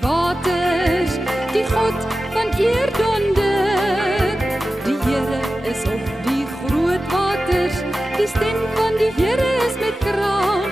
waters, die God van eerdonder. Die Here is op die groot waters, die stem van die Here is met krag.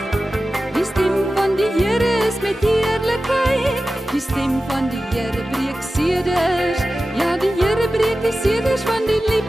Die stem van die Here is met heerlikheid. Die stem van die Here breek seders. Ja, die Here breek die seders van die Libanon.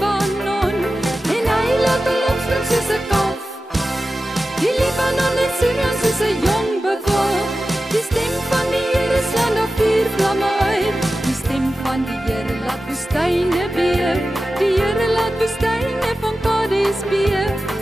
Woestyne beef. Die Here laat woestyne van Kades beef.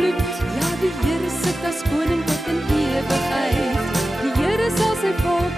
Watervloed. Ja, die Here sit as koning tot in ewigheid. Die Here sal sy volk